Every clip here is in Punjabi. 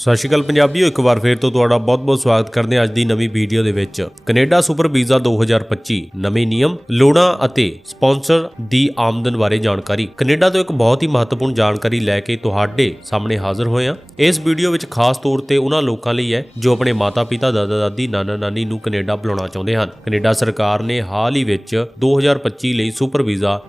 ਸਤਿ ਸ਼੍ਰੀ ਅਕਾਲ ਪੰਜਾਬੀਓ, ਇੱਕ ਵਾਰ ਫੇਰ ਤੋਂ ਤੁਹਾਡਾ ਬਹੁਤ-ਬਹੁਤ ਸਵਾਗਤ ਕਰਦੇ ਹਾਂ ਅੱਜ ਦੀ ਨਵੀਂ ਵੀਡੀਓ ਦੇ ਵਿੱਚ। ਕੈਨੇਡਾ ਸੁਪਰ ਵੀਜ਼ਾ 2025 ਨਵੇਂ ਨਿਯਮ, ਲੋੜਾਂ ਅਤੇ ਸਪਾਂਸਰ ਦੀ ਆਮਦਨ ਬਾਰੇ ਜਾਣਕਾਰੀ। ਕੈਨੇਡਾ ਤੋਂ ਇੱਕ ਬਹੁਤ ਹੀ ਮਹੱਤਵਪੂਰਨ ਜਾਣਕਾਰੀ ਲੈ ਕੇ ਤੁਹਾਡੇ ਸਾਹਮਣੇ ਹਾਜ਼ਰ ਹੋਏ ਹਾਂ। ਇਸ ਵੀਡੀਓ ਵਿੱਚ ਖਾਸ ਤੌਰ ਤੇ ਉਹਨਾਂ ਲੋਕਾਂ ਲਈ ਹੈ ਜੋ ਆਪਣੇ ਮਾਤਾ-ਪਿਤਾ, ਦਾਦਾ-ਦਾਦੀ, ਨਾਨਾ-ਨਾਨੀ ਨੂੰ ਕੈਨੇਡਾ ਬੁਲਾਉਣਾ ਚਾਹੁੰਦੇ ਹਨ। ਕੈਨੇਡਾ ਸਰਕਾਰ ਨੇ ਹਾਲ ਹੀ ਵਿੱਚ 2025 ਲਈ ਸੁਪਰ ਵੀਜ਼ਾ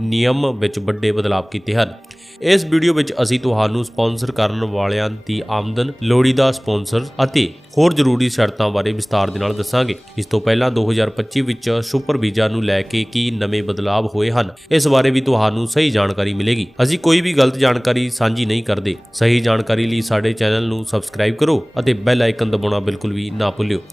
ਨਿਯਮ ਵਿੱਚ ਵੱਡੇ ਬਦਲਾਅ ਕੀਤੇ ਹਨ। ਇਸ ਵੀਡੀਓ ਵਿੱਚ ਅਸੀਂ ਤੁਹਾਨੂੰ ਸਪਾਂਸਰ ਕਰਨ ਵਾਲਿਆਂ ਦੀ ਆਮਦਨ ਲੋੜੀਦਾ ਸਪਾਂਸਰ ਅਤੇ ਹੋਰ ਜ਼ਰੂਰੀ ਸ਼ਰਤਾਂ ਬਾਰੇ ਵਿਸਤਾਰ ਦੇ ਨਾਲ ਦੱਸਾਂਗੇ। ਇਸ ਤੋਂ ਪਹਿਲਾਂ 2025 ਵਿੱਚ ਸੁਪਰ ਵੀਜ਼ਾ ਨੂੰ ਲੈ ਕੇ ਕੀ ਨਵੇਂ ਬਦਲਾਅ ਹੋਏ ਹਨ, ਇਸ ਬਾਰੇ ਵੀ ਤੁਹਾਨੂੰ ਸਹੀ ਜਾਣਕਾਰੀ ਮਿਲੇਗੀ। ਅਸੀਂ ਕੋਈ ਵੀ ਗਲਤ ਜਾਣਕਾਰੀ ਸਾਂਝੀ ਨਹੀਂ ਕਰਦੇ। ਸਹੀ ਜਾਣਕਾਰੀ ਲਈ ਸਾਡੇ ਚੈਨਲ ਨੂੰ ਸਬਸਕ੍ਰਾਈਬ ਕਰੋ ਅਤੇ ਬੈਲ ਆਈਕਨ ਦਬਾਉਣਾ ਬਿਲਕੁਲ ਵੀ ਨਾ ਭੁੱਲਿਓ।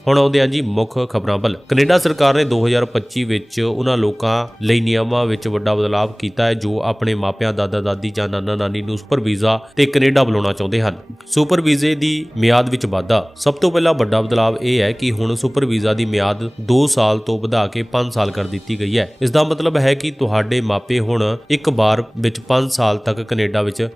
ਹੁਣ ਆਉਂਦੇ ਹਾਂ ਜੀ ਮੁੱਖ ਖਬਰਾਂ ਵੱਲ। ਕੈਨੇਡਾ ਸਰਕਾਰ ਨੇ 2025 ਵਿੱਚ ਉਹਨਾਂ ਲੋਕਾਂ ਲਈ ਨਿਯਮਾਂ ਵਿੱਚ ਵੱਡਾ ਬਦਲਾਅ ਕੀਤਾ ਹੈ, ਜੋ ਆਪਣੇ ਮਾਪਿਆਂ ਦਾਦਾ ਦਾਦੀ ਜਾਂ ਨਾਨਾ ਨਾਨੀ ਨੂੰ ਸੁਪਰ ਵੀਜ਼ਾ ਤੇ ਕੈਨੇਡਾ ਬੁਲਾਉਣਾ ਚਾਹੁੰਦੇ ਹਨ। ਸੁਪਰ ਵੀਜ਼ੇ ਦੀ ਮਿਆਦ ਵਿੱਚ ਵਾਧਾ। ਸਭ ਤੋਂ ਪਹਿਲਾ ਵੱਡਾ ਬਦਲਾਅ ਇਹ ਹੈ ਕਿ ਹੁਣ ਸੁਪਰ ਵੀਜ਼ਾ ਦੀ ਮਿਆਦ 2 ਸਾਲ ਤੋਂ ਵਧਾ ਕੇ 5 ਸਾਲ ਕਰ ਦਿੱਤੀ ਗਈ ਹੈ। ਇਸ ਦਾ ਮਤਲਬ ਹੈ ਕਿ ਤੁਹਾਡੇ ਮਾਪੇ ਹੁਣ ਇੱਕ ਵਾਰ ਵਿੱਚ 5 ਸਾਲ ਤੱਕ ਕੈਨੇਡਾ ਵਿੱਚ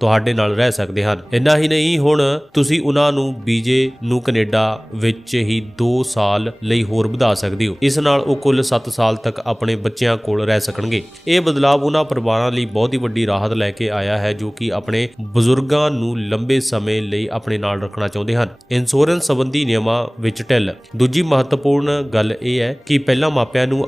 ਤੁਹਾਡੇ ਨਾਲ ਰਹਿ ਸਕਦੇ ਹਨ। ਇੰਨਾ ਹੀ ਨਹੀਂ, ਹੁਣ ਤੁਸੀਂ ਉਹਨਾਂ ਨੂੰ ਵੀਜ਼ੇ ਨੂੰ ਕੈਨੇਡਾ ਵਿੱਚ ਹੀ 2 ਸਾਲ ਲਈ ਹੋਰ ਵਧਾ ਸਕਦੇ ਹੋ। ਇਸ ਨਾਲ ਉਹ ਕੁੱਲ 7 ਸਾਲ ਤੱਕ ਆਪਣੇ ਬੱਚਿਆਂ ਕੋਲ ਰਹਿ ਸਕਣਗੇ। ਇਹ ਬਦਲਾਅ ਉਹਨਾਂ ਪਰਿਵਾਰਾਂ ਲਈ ਬਹੁਤ ਹੀ ਵੱਡੀ ਰਾਹਤ ਲੈ ਕੇ ਆਇਆ ਹੈ, ਜੋ ਕਿ ਆਪਣੇ ਬਜ਼ੁਰਗਾਂ ਨੂੰ ਲੰਬੇ ਸਮੇਂ ਲਈ ਆਪਣੇ ਨਾਲ ਰੱਖਣਾ ਚਾਹੁੰਦੇ ਹਨ। ਇੰਸ਼ੋਰੈਂਸ ਸੰਬੰਧੀ ਨਿਯਮਾਂ ਵਿੱਚ ਢਿੱਲ। ਦੂਜੀ ਮਹੱਤਵਪੂਰਨ ਗੱਲ ਇਹ ਹੈ ਕਿ ਪਹਿਲਾਂ ਮਾਪਿਆਂ ਨੂੰ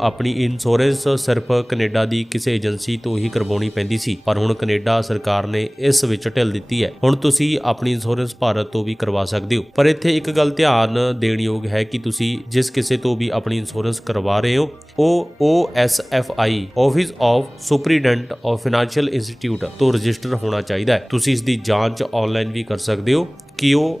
ਆਪਣੀ ਇੰਸ਼ੋਰੈਂਸ ਸਿਰਫ ਕੈਨੇਡਾ ਦੀ ਕਿਸੇ ਏਜੰਸੀ ਤੋਂ ਹੀ ਕਰਵਾਉਣੀ ਪੈਂਦੀ ਸੀ, ਪਰ ਹੁਣ ਕੈਨੇਡਾ ਸਰਕਾਰ ਨੇ ਇਸ ਵਿੱਚ ਢਿੱਲ ਦਿੱਤੀ ਹੈ। ਹੁਣ ਤੁਸੀਂ ਆਪਣੀ ਇੰਸ਼ੋਰੈਂਸ ਭਾਰਤ ਤੋਂ ਵੀ ਕਰਵਾ ਸਕਦੇ ਹੋ। ਪਰ ਇੱਥੇ ਇੱਕ ਗੱਲ ਧਿਆਨ ਦੇਣ ਯੋਗ ਹੈ ਕਿ ਤੁਸੀਂ ਜਿਸ ਕਿਸੇ ਤੋਂ ਵੀ ਆਪਣੀ ਇੰਸ਼ੋਰੈਂਸ ਕਰਵਾ ਰਹੇ ਹੋ, ਉਹ OSFI office of superintendent of financial institute ਤੋਂ ਰਜਿਸਟਰ ਹੋਣਾ ਚਾਹੀਦਾ ਹੈ। ਤੁਸੀਂ ਇਸ ਦੀ ਜਾਂਚ ਆਨਲਾਈਨ ਵੀ ਕਰ ਸਕਦੇ ਹੋ। ਕਿ ਉਹ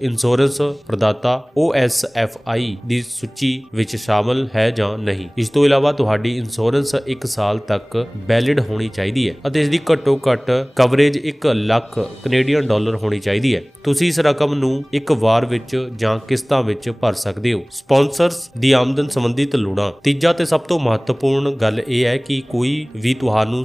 ਇੰਸ਼ੋਰੈਂਸ ਪ੍ਰਦਾਤਾ OSFI ਦੀ ਸੂਚੀ ਵਿੱਚ ਸ਼ਾਮਲ ਹੈ ਜਾਂ ਨਹੀਂ। ਇਸ ਤੋਂ ਇਲਾਵਾ ਤੁਹਾਡੀ ਇੰਸ਼ੋਰੈਂਸ 1 ਸਾਲ ਤੱਕ ਵੈਲਿਡ ਹੋਣੀ ਚਾਹੀਦੀ ਹੈ ਅਤੇ ਇਸ ਦੀ ਘੱਟੋ ਘੱਟ ਕਵਰੇਜ 1 ਲੱਖ ਕੈਨੇਡੀਅਨ ਡਾਲਰ ਹੋਣੀ ਚਾਹੀਦੀ ਹੈ। ਤੁਸੀਂ ਇਸ ਰਕਮ ਨੂੰ ਇੱਕ ਵਾਰ ਵਿੱਚ ਜਾਂ ਕਿਸ਼ਤਾਂ ਵਿੱਚ ਭਰ ਸਕਦੇ ਹੋ। ਸਪਾਂਸਰਸ ਦੀ ਆਮਦਨ ਸੰਬੰਧਿਤ ਲੋੜਾਂ। ਤੀਜਾ ਤੇ ਸਭ ਤੋਂ ਮਹੱਤਵਪੂਰਨ ਗੱਲ ਇਹ ਹੈ ਕਿ ਕੋਈ ਵੀ ਤੁਹਾਨੂੰ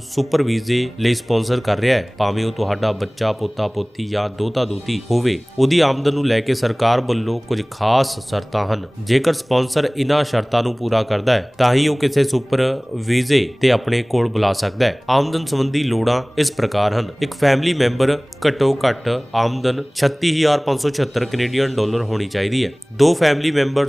ਸੁਪਰ ਵੀਜ਼ੇ ਲਈ ਸਪਾਂਸਰ ਕਰ ਰਿਹਾ ਹੈ, ਭਾਵੇਂ ਉਹ ਤੁਹਾਡਾ ਬੱਚਾ, ਪੋਤਾ, ਪੋਤੀ ਜਾਂ ਦੋਤਾ ਦੋਤੀ ਹੋਵੇ, ਉਹਦੀ ਆਮਦਨ ਨੂੰ ਲੈ ਕੇ ਸਰਕਾਰ ਵੱਲੋਂ ਕੁਝ ਖਾਸ ਸ਼ਰਤਾਂ ਹਨ। ਜੇਕਰ ਸਪਾਂਸਰ ਇਨ੍ਹਾਂ ਸ਼ਰਤਾਂ ਨੂੰ ਪੂਰਾ ਕਰਦਾ ਹੈ, ਤਾਂ ਹੀ ਉਹ ਕਿਸੇ ਸੁਪਰ ਵੀਜ਼ੇ ਤੇ ਆਪਣੇ ਕੋਲ ਬੁਲਾ ਸਕਦਾ ਹੈ। ਆਮਦਨ ਸੰਬੰਧੀ ਲੋੜਾਂ ਇਸ ਪ੍ਰਕਾਰ ਹਨ। ਇੱਕ ਫੈਮਿਲੀ ਮੈਂਬਰ ਘੱਟੋ ਘੱਟ ਆਮਦਨ 36576 ਕੈਨੇਡੀਅਨ ਡਾਲਰ ਹੋਣੀ ਚਾਹੀਦੀ ਹੈ। ਦੋ ਫੈਮਿਲੀ ਮੈਂਬਰ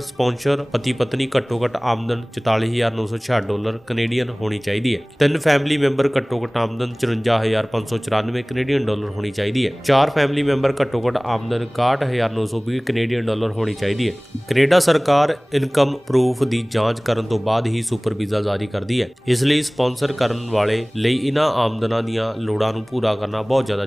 ਸਪਾਂਸਰ ਪਤੀ ਪਤਨੀ ਘੱਟੋ ਘੱਟ ਆਮਦਨ 44966 ਡਾਲਰ ਕੈਨੇਡੀਅਨ ਹੋਣੀ ਚਾਹੀਦੀ ਹੈ। ਤਿੰਨ ਫੈਮਿਲੀ ਮੈਂਬਰ ਘੱਟੋ ਘੱਟ ਆਮਦਨ 54594 ਕੈਨੇਡੀਅਨ ਡਾਲਰ ਹੋਣੀ ਚਾਹੀਦੀ ਹੈ। ਚਾਰ ਫੈਮਿਲੀ ਮੈਂਬਰ ਘੱਟੋ ਘੱਟ ਆਮਦਨ 61920 ਕੈਨੇਡੀਅਨ ਡਾਲਰ ਹੋਣੀ ਚਾਹੀਦੀ ਹੈ। ਕੈਨੇਡਾ ਸਰਕਾਰ ਇਨਕਮ ਪ੍ਰੂਫ ਦੀ ਜਾਂਚ ਕਰਨ ਤੋਂ ਬਾਅਦ ਹੀ ਸੁਪਰ ਵੀਜ਼ਾ ਜਾਰੀ ਕਰਦੀ ਹੈ। ਇਸ ਲਈ ਸਪਾਂਸਰ ਕਰਨ ਵਾਲੇ ਲਈ ਇਹਨਾਂ ਆਮਦਨਾਂ ਦੀਆਂ ਲੋੜਾਂ ਨੂੰ ਪੂਰਾ ਕਰਨਾ ਬਹੁਤ ਜ਼ਿਆਦਾ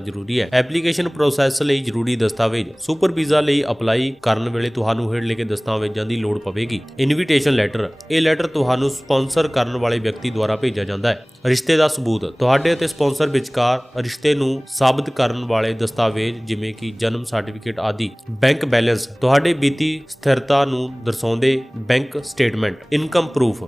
ਜ਼ਰੂਰੀ ਹੈ। ਐਪਲੀਕੇਸ਼ਨ ਪ੍ਰੋਸੈਸ ਲਈ ਜ਼ਰੂਰੀ ਦਸਤਾਵੇਜ਼ ਸੁਪਰ ਵੀਜ਼ਾ ਲਈ ਅਪਲਾਈ ਕਰਨ ਵੇਲੇ ਤੁਹਾਨੂੰ ਹੇਠ ਲਿਖੇ ਦਸਤਾਵੇਜ਼ਾਂ ਦੀ ਲੋੜ ਪਵੇਗੀ। ਇਨਵੀਟੇਸ਼ਨ ਲੈਟਰ, ਇਹ ਲੈਟਰ ਤੁਹਾਨੂੰ ਸਪਾਂਸਰ ਕਰਨ ਵਾਲੇ ਵਿਅਕਤੀ ਦੁਆਰਾ ਭੇਜਿਆ ਜਾਂਦਾ ਹੈ। ਰਿਸ਼ਤੇ ਦਾ ਸਬੂਤ। ਤੁਹਾਡੇ ਅਤੇ ਸਪਾਂਸਰ ਵਿਚਕਾਰ ਰਿਸ਼ਤੇ ਨੂੰ ਸਾਬਤ ਕਰਨ ਵਾਲੇ ਦਸਤਾਵੇਜ਼ ਜਿਵੇਂ ਕਿ ਜਨਮ ਸਰਟੀਫਿਕੇਟ ਆਦਿ, ਬੈਂਕ ਬੈਲੈਂਸ ਤੁਹਾਡੇ ਵਿੱਤੀ ਸਥਿਰਤਾ ਨੂੰ ਦਰਸਾਉਂਦੇ bank statement, income proof,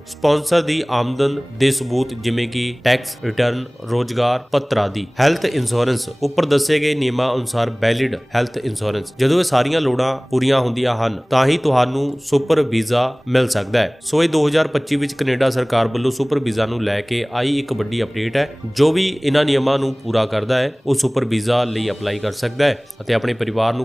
sponsor ਦੀ ਆਮਦਨ ਦੇ ਸਬੂਤ ਜਿਵੇਂ ਕਿ ਟੈਕਸ ਰਿਟਰਨ, ਰੋਜ਼ਗਾਰ ਪੱਤਰ ਆਦਿ। ਹੈਲਥ ਇੰਸ਼ੋਰੈਂਸ ਉੱਪਰ ਦੱਸੇ ਗਏ ਨਿਯਮਾਂ ਅਨੁਸਾਰ ਵੈਲਿਡ ਹੈਲਥ ਇੰਸ਼ੋਰੈਂਸ। ਜਦੋਂ ਇਹ ਸਾਰੀਆਂ ਲੋੜਾਂ ਪੂਰੀਆਂ ਹੁੰਦੀਆਂ ਹਨ, ਤਾਂ ਹੀ ਤੁਹਾਨੂੰ ਸੁਪਰ ਵੀਜ਼ਾ ਮਿਲ ਸਕਦਾ ਹੈ। ਸੋ ਇਹ 2025 ਵਿੱਚ ਕੈਨੇਡਾ ਸਰਕਾਰ ਵੱਲੋਂ ਸੁਪਰ ਵੀਜ਼ਾ ਨੂੰ ਲੈ ਕੇ ਆਈ ਇੱਕ ਵੱਡੀ ਅਪਡੇਟ ਹੈ, ਜੋ ਵੀ ਇਹਨਾਂ ਨਿਯਮਾਂ ਨੂੰ ਪੂਰਾ ਕਰਦਾ ਹੈ ਉਹ ਸੁਪਰ ਵੀਜ਼ਾ ਲਈ ਅਪਲਾਈ ਕਰ ਸਕਦਾ ਹੈ ਅਤੇ ਆਪਣੇ ਪਰਿਵਾਰ ਨੂੰ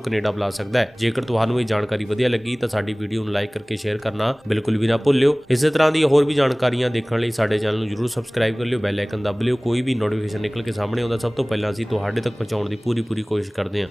ਕੈਨੇਡਾ ਬੁਲਾ ਸਕਦਾ ਹੈ। ਜੇਕਰ ਤੁਹਾਨੂੰ ਇਹ ਜਾਣਕਾਰੀ ਵਧੀਆ ਲੱਗੀ ਤਾਂ ਸਾਡੀ ਵੀਡੀਓ ਨੂੰ ਲਾਈਕ ਕਰਕੇ ਸ਼ੇਅਰ ਕਰਨਾ ਬਿਲਕੁਲ ਵੀ ਨਾ ਭੁੱਲਿਓ। ਇਸੇ ਤਰ੍ਹਾਂ ਦੀ ਹੋਰ ਵੀ ਜਾਣਕਾਰੀਆਂ ਦੇਖਣ ਲਈ ਸਾਡੇ ਚੈਨਲ ਨੂੰ ਜਰੂਰ ਸਬਸਕ੍ਰਾਈਬ ਕਰ ਲਿਓ, ਬੈਲ ਆਈਕਨ ਦਬ ਲਿਓ। ਕੋਈ ਵੀ ਨੋਟੀਫਿਕੇਸ਼ਨ ਨਿਕਲ ਕੇ ਸਾਹਮਣੇ ਆਉਂਦਾ, ਸਭ ਤੋਂ ਪਹਿਲਾਂ ਅਸੀਂ ਤੁਹਾਡੇ ਤੱਕ ਪਹੁੰਚਾਉਣ ਦੀ ਪੂਰੀ ਪੂਰੀ ਕੋਸ਼ਿਸ਼ ਕਰਦੇ ਹਾਂ।